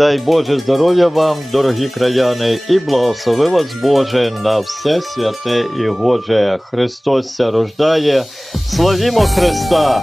дай Боже здоров'я вам, дорогі краяни, і благослови вас Боже на все святе і Боже. Христос ся рождає. Славімо Христа!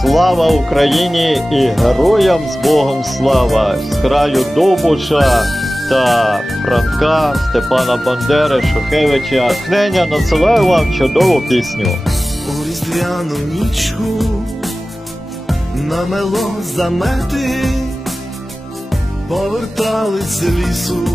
Слава Україні і героям з Богом слава! З краю Довбуша та Франка, Степана Бандери, Шухевича. Хненя надсилаю вам чудову пісню. У різдвяну нічку намело замети, повертались з лісу,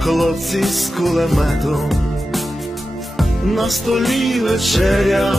хлопці з кулеметом, на столі вечеря,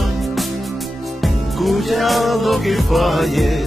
кутя докипає,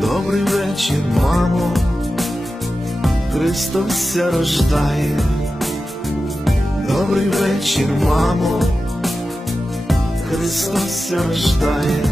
добрий вечір, мамо, Христос ся рождає, добрий вечір, мамо. Христос ся рождає,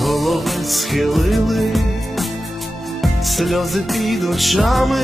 голови схилили, сльози під очами,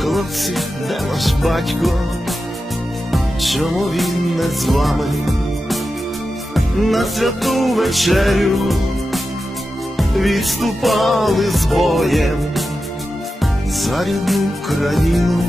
хлопці, де наш батько, чому він не з вами? На святу вечерю відступали з боєм за рідну країну,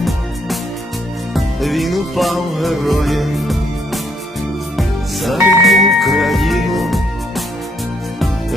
він упав героєм за рідну Україну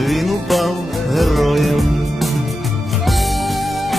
він упав героєм.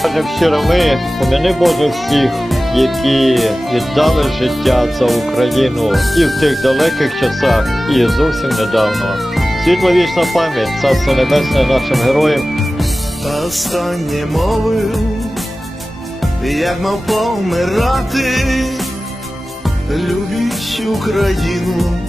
Боже, щиро ми, помяни Боже всіх, які віддали життя за Україну і в тих далеких часах, і зовсім недавно. Світла вічна пам'ять, царство небесне нашим героям. Та останнє мовив, як мав помирати, любіть Україну,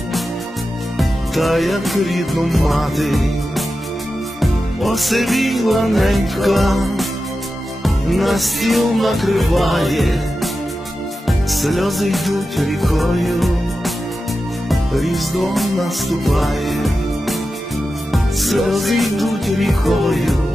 та як рідну мати, посивіла ненька, на стіл накриває, сльози йдуть рікою, різдво наступає, сльози йдуть рікою.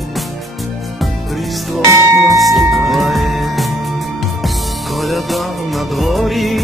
Різдво наступає, коляда на дворі,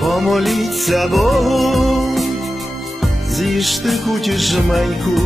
помоліться Богу, з'їжте куті жменьку,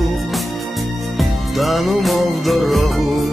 та ну мов дорогу,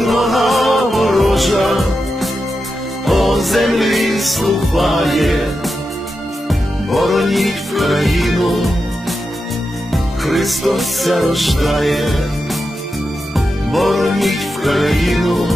нога ворожа, по землі ступає, бороніть країну. Христос рождає, бороніть країну,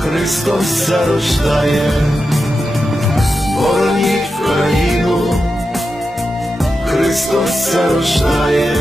Христос рождає, бороніть країну, Христос рождає,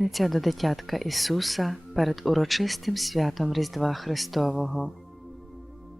Дев'ятниця до дитятка Ісуса перед урочистим святом Різдва Христового.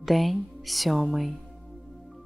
День сьомий.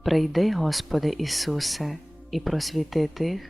Прийди, Господи Ісусе, і просвіти тих,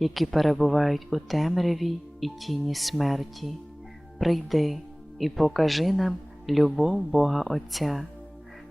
які перебувають у темряві і тіні смерті. Прийди і покажи нам любов Бога Отця,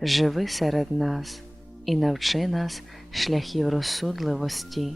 живи серед нас і навчи нас шляхів розсудливості.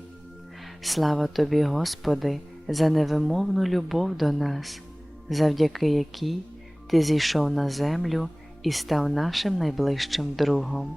Слава тобі, Господи, за невимовну любов до нас, завдяки якій Ти зійшов на землю і став нашим найближчим другом.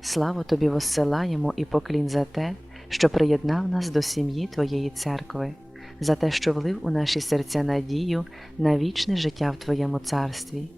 Славу тобі воссилаємо і поклін за те, що приєднав нас до сім'ї Твоєї церкви, за те, що влив у наші серця надію на вічне життя в Твоєму царстві.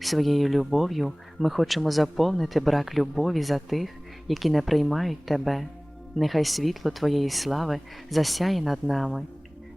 Своєю любов'ю ми хочемо заповнити брак любові за тих, які не приймають Тебе. Нехай світло Твоєї слави засяє над нами,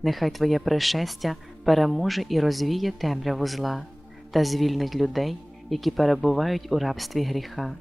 нехай Твоє пришестя переможе і розвіє темряву зла та звільнить людей, які перебувають у рабстві гріха.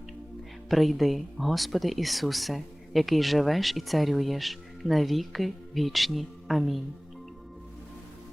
Прийди, Господи Ісусе, який живеш і царюєш на віки вічні. Амінь.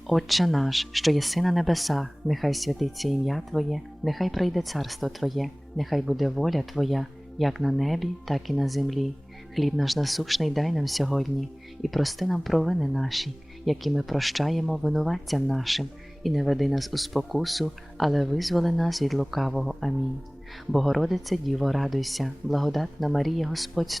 Отче наш, що єси на небесах, нехай святиться ім'я Твоє, нехай прийде царство Твоє, нехай буде воля Твоя, як на небі, так і на землі. Хліб наш насушний дай нам сьогодні, і прости нам провини наші, які ми прощаємо винуватцям нашим, і не веди нас у спокусу, але визволи нас від лукавого. Амінь. Богородице Діво, радуйся, благодатна Марія Господь з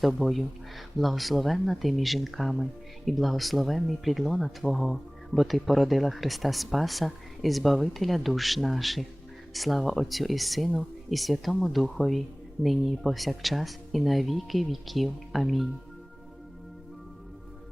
тобою, благословенна ти між жінками, і благословенний плідлона Твого, бо Ти породила Христа Спаса і Збавителя душ наших. Слава Отцю і Сину, і Святому Духові, нині і повсякчас, і на віки віків. Амінь.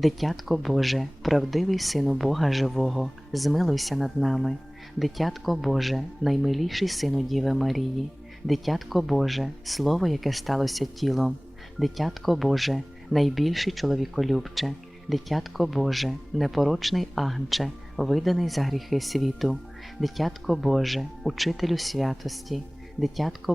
Дитятко Боже, правдивий Сину Бога Живого, змилуйся над нами. Дитятко Боже, наймиліший Сину Діви Марії, Дитятко Боже, Слово, яке сталося тілом, Дитятко Боже, найбільший чоловіколюбче, Дитятко Боже, непорочний агнче, виданий за гріхи світу, Дитятко Боже, учителю святості, Дитятко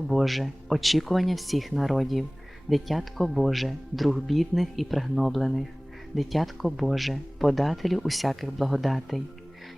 Боже, очікування всіх народів, Дитятко Боже, друг бідних і пригноблених. Дитятко Боже, подателю усяких благодатей.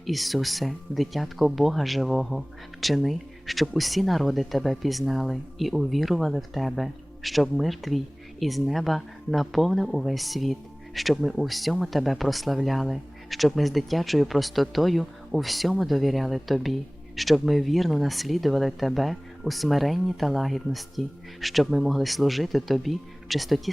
Ісусе, дитятко Бога живого, вчини, щоб усі народи Тебе пізнали і увірували в Тебе, щоб мир Твій із неба наповнив увесь світ, щоб ми у всьому Тебе прославляли, щоб ми з дитячою простотою у всьому довіряли Тобі, щоб ми вірно наслідували Тебе у смиренні та лагідності, щоб ми могли служити Тобі в чистоті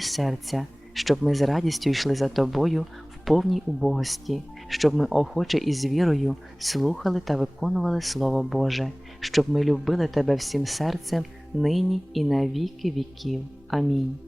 серця щоб ми з радістю йшли за тобою в повній убогості, щоб ми охоче і з вірою слухали та виконували Слово Боже, щоб ми любили Тебе всім серцем нині і на віки віків. Амінь.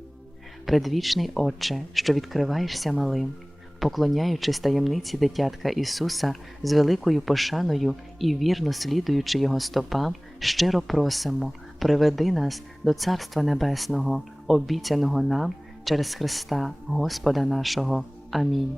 Предвічний Отче, що відкриваєшся малим, поклоняючись таємниці дитятка Ісуса з великою пошаною і вірно слідуючи Його стопам, щиро просимо, приведи нас до Царства Небесного, обіцяного нам через Христа Господа нашого. Амінь.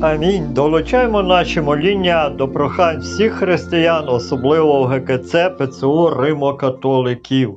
Амінь. Долучаємо наші моління до прохань всіх християн, особливо в ГКЦ ПЦУ Римо-католиків.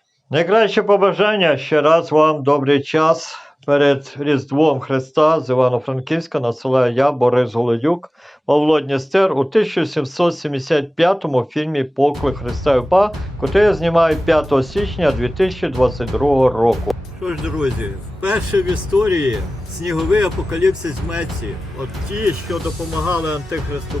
Найкраще побажання ще раз вам добрий час перед Різдвом Христа з Івано-Франківська насилаю я, Борис Голодюк, Павло Дністер у 1775 фільмі Поклик Христа і Упа, котрий я знімаю 5 січня 2022 року. Що ж, друзі, вперше в історії сніговий апокаліпсис Меці. От ті, що допомагали Антихристу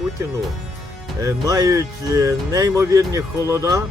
Путіну, е, мають е, неймовірні холода.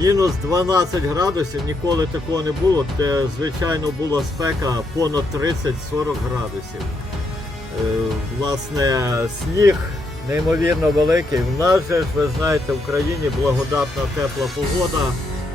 Мінус 12 градусів, ніколи такого не було. Де, звичайно, була спека понад 30-40 градусів. Е, Власне, сніг неймовірно великий. В нас же ви знаєте, в країні благодатна тепла погода.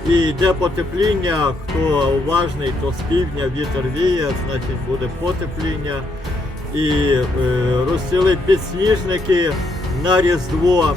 І йде потепління. Хто уважний, то з півдня вітер віє, значить буде потепління. І е, розцвіли підсніжники на Різдво.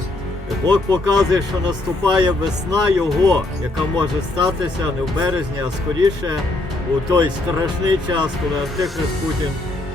Бог показує, що наступає весна його, яка може статися не в березні, а скоріше у той страшний час, коли Антихрист Путін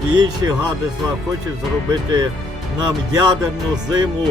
і інші гади зла хочуть зробити нам ядерну зиму,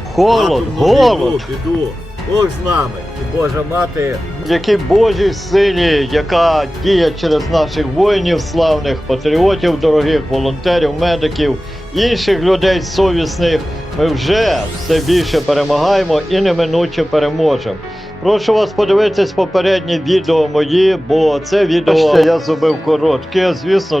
Холод, атомну голод. війну, біду. Бог з нами і Божа мати. Які Божій силі, яка діє через наших воїнів, славних патріотів, дорогих волонтерів, медиків, інших людей совісних, ми вже все більше перемагаємо і неминуче переможемо. Прошу вас подивитись попередні відео мої, бо це відео я зробив коротке. Звісно,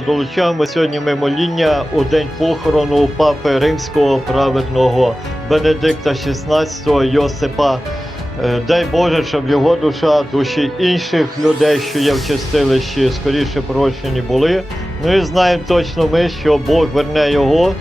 долучаємо сьогодні ми моління у день похорону папи римського праведного Бенедикта XVI Йосипа. Е, Дай Боже, щоб його душа, душі інших людей, що є в чистилищі, скоріше прощені були. Ну і знаємо точно ми, що Бог верне його.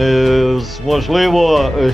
Е, Можливо, е,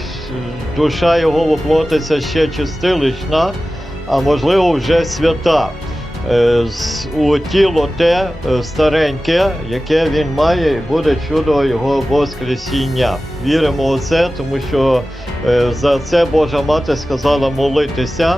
душа його воплотиться ще чистилищна, а можливо вже свята. Е, У тіло те стареньке, яке він має, і буде чудо його Воскресіння. Віримо у це, тому що за це Божа Мати сказала молитися.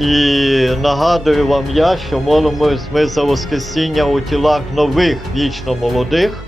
І нагадую вам я, що молимось ми за Воскресіння у тілах нових вічно молодих,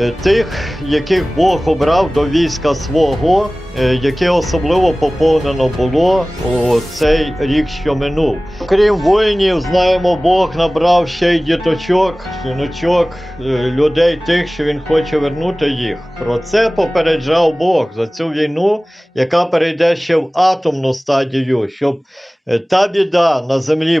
тих, яких Бог обрав до війська свого, е, яке особливо поповнено було у цей рік, що минув. Крім воїнів, знаємо, Бог набрав ще й діточок, жіночок, е, людей тих, що він хоче вернути їх. Про це попереджав Бог за цю війну, яка перейде ще в атомну стадію, щоб е, та біда на землі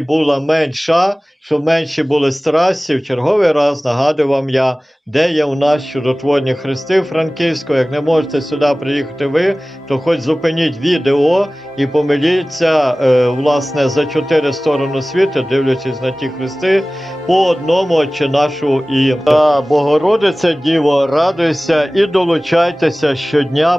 була менша, щоб менші були страсті. В черговий раз нагадую вам я, де є у нас чудотворні хрести Франківського. Як не можете сюди приїхати ви, то хоч зупиніть відео і помиліться е, власне за чотири сторони світу, дивлячись на ті хрести, по одному чи нашу і та Богородиця Діво, радуйся і долучайтеся щодня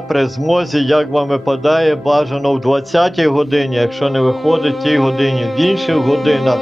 при змозі, як вам випадає, бажано в 20-й годині, якщо не виходить в тій годині, в інших годинах.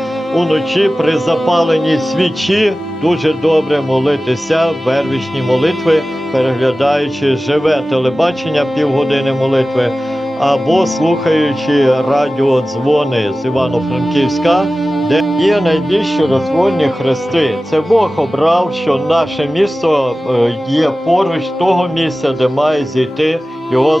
Уночі при запаленні свічі дуже добре молитися вервічні молитви, переглядаючи живе телебачення півгодини молитви, або слухаючи радіодзвони з Івано-Франківська, де є найбільш чудотворні хрести. Це Бог обрав, що наше місто е, є поруч того місця, де має зійти його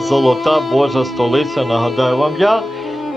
золота Божа столиця. Нагадаю вам я.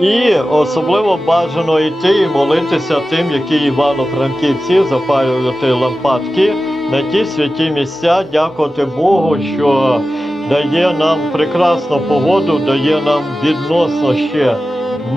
І особливо бажано йти і молитися тим, які Івано-Франківці запалювати лампадки на ті святі місця, дякувати Богу, що дає нам прекрасну погоду, дає нам відносно ще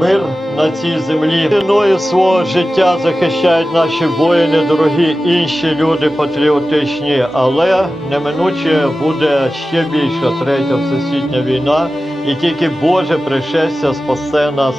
мир на цій землі. Ціною свого життя захищають наші воїни, дорогі інші люди патріотичні, але неминуче буде ще більша третя всесвітня війна, і тільки Боже пришестя спасе нас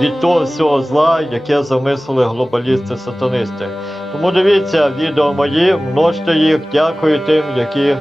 від того всього зла, яке замислили глобалісти-сатанисти. Тому дивіться відео мої, множте їх, дякую тим, які е,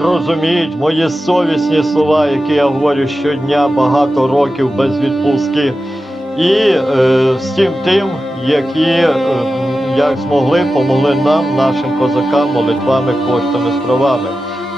розуміють мої совісні слова, які я говорю щодня багато років без відпустки. І е, всім тим, які е, як змогли, помогли нам, нашим козакам, молитвами, коштами, справами.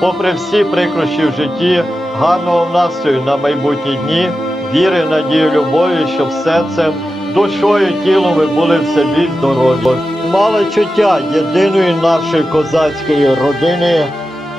Попри всі прикрощі в житті, гарного настрою на майбутні дні, віри, надії, любові, щоб серцем, душою, тілом ви були все більш здорові. Мали чуття єдиної нашої козацької родини,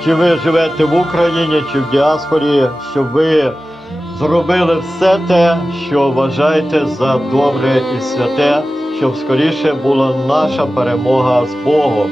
чи ви живете в Україні, чи в діаспорі, щоб ви зробили все те, що вважаєте за добре і святе, щоб скоріше була наша перемога з Богом.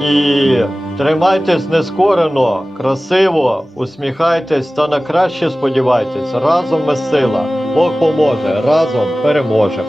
І тримайтесь нескорено, красиво, усміхайтесь та на краще сподівайтесь. Разом ми сила. Бог поможе, разом переможемо.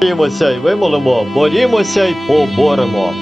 Борімося і вимолимо, борімося й поборемо.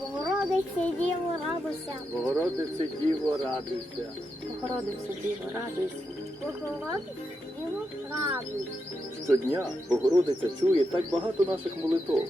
Богородице Діво, радуйся, Богородице Діво, радуйся. Богородице Діво, радуйся. Богородице Діво, радуйся. Щодня Богородиця чує так багато наших молитов,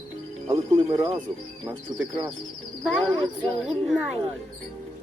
але коли ми разом, нас чути краще. Вервиця єднає.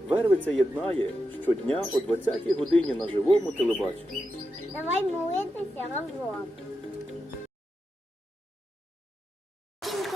Вервиця єднає щодня о 20-й годині на живому телебаченні. Давай молитися разом.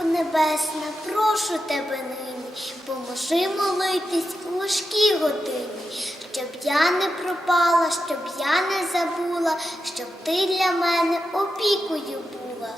Небесна, прошу тебе нині, поможи молитись у важкій годині, щоб я не пропала, щоб я не забула, щоб ти для мене опікою була.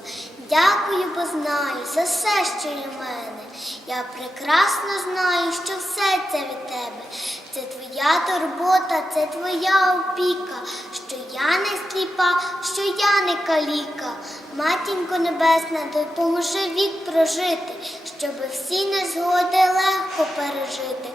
Дякую, бо знаю за все, що є в мене. Я прекрасно знаю, що все це від тебе. Це твоя турбота, це твоя опіка, що я не сліпа, що я не каліка. Матінко Небесна, допоможи вік прожити, щоб всі незгоди легко пережити,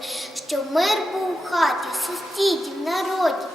щоб мир був у хаті, сусідів, народів.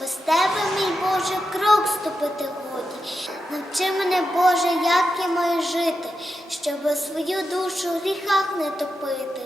Без тебе, мій Боже, крок ступити годі. Навчи мене, Боже, як я маю жити, щоб свою душу в гріхах не топити,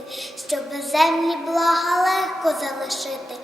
щоб землі блага легко залишити,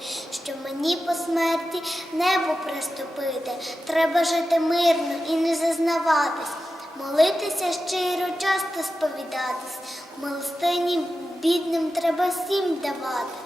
щоб мені по смерті небо приступити. Треба жити мирно і не зазнаватись. Молитися щиро, часто сповідатись, милостині бідним треба всім давати.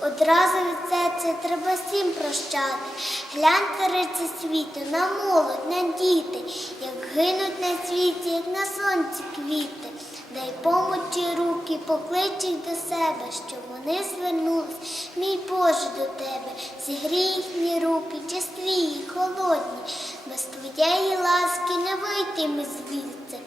Одразу від серця треба всім прощати. Гляньте речі світу на молодь, на діти, як гинуть на світі, як на сонці квіти. Дай помочі руки, поклич їх до себе, щоб вони звернулись, мій Боже, до тебе. Зігрій їхні руки, чисті і холодні. Без твоєї ласки не вийти ми звідси.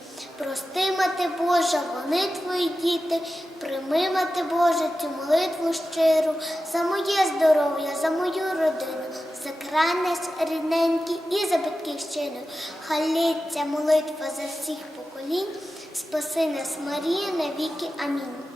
Прости, мати Божа, вони твої діти. Прийми, мати Божа, цю молитву щиру, за моє здоров'я, за мою родину, за край наш рідненький і за батьківщину. Хай лється молитва за всіх поколінь, спаси нас, Марія, навіки. Амінь.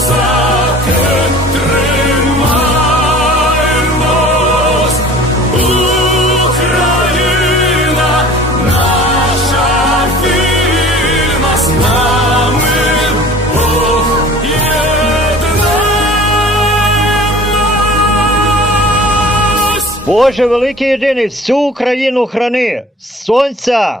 Боже великий єдиний, всю Україну храни, сонця,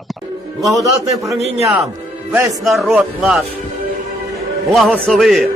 благодатним промінням весь народ наш. Благослови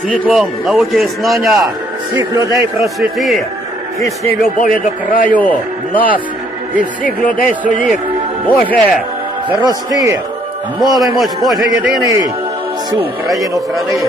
світлом науки і знання всіх людей просвіти, чесній любові до краю нас і всіх людей своїх. Боже, зрости, молимось, Боже єдиний, всю Україну храни,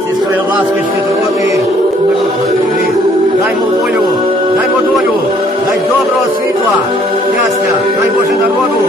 всі свої ласки щедроти, благослови. Даймо волю, даймо долю, дай доброго світла, щастя, дай Боже народу,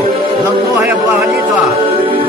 на многое благоліта.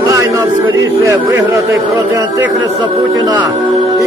Дай нам скоріше виграти проти Антихриста Путіна,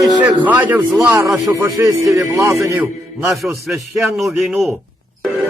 інших гадів зла, рашофашистів і блазенів нашу священну війну.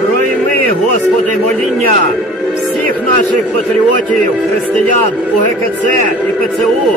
Пройми, Господи, моління всіх наших патріотів, християн УГКЦ і ПЦУ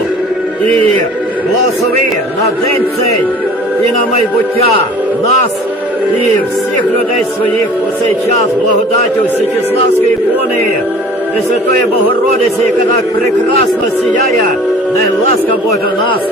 і благослови на день цей і на майбуття нас і всіх людей своїх у цей час благодаттю Святіславської ікони Пресвятої Богородиці, яка так прекрасно сіяє, не ласка Божа нас.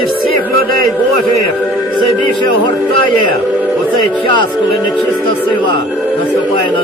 І всіх людей Божих все більше огортає у цей час, коли нечиста сила наступає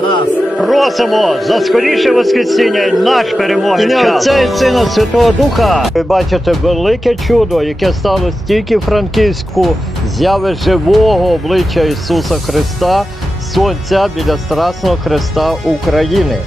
на нас. Просимо за скоріше воскресіння наш перемоги. Ім'я Отця і Сина Святого Духа. Ви бачите велике чудо, яке сталося тільки в Франківську, зяви живого обличчя Ісуса Христа, Сонця біля Страсного Христа України.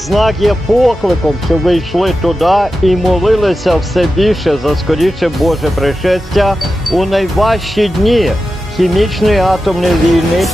Знак є покликом, щоб ви йшли туди і молилися все більше за скоріше Боже пришестя у найважчі дні хімічної атомної війни.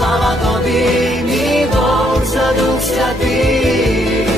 Слава тобі, мій Бог, за дух святий.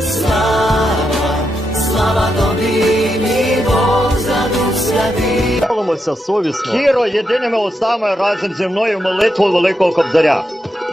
Слава, слава тобі, мій Бог, за дух святий. Молимося совісно. Щиро єдиними устами разом зі мною молитву Великого Кобзаря.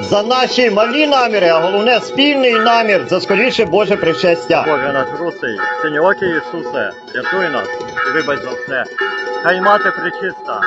За наші малі наміри, а головне спільний намір за скоріше Боже пришестя. Боже наш русий, синьоокий Ісусе, рятуй нас і вибач за все. Хай мати причиста,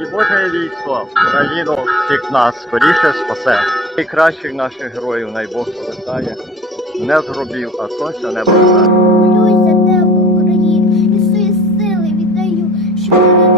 і Боже військо, країну всіх нас скоріше спасе. Найкращих наших героїв най Бог повертає, не зробив, а сонця не бросає. Молюся тебе, Україн, і свої сили віддаю, ти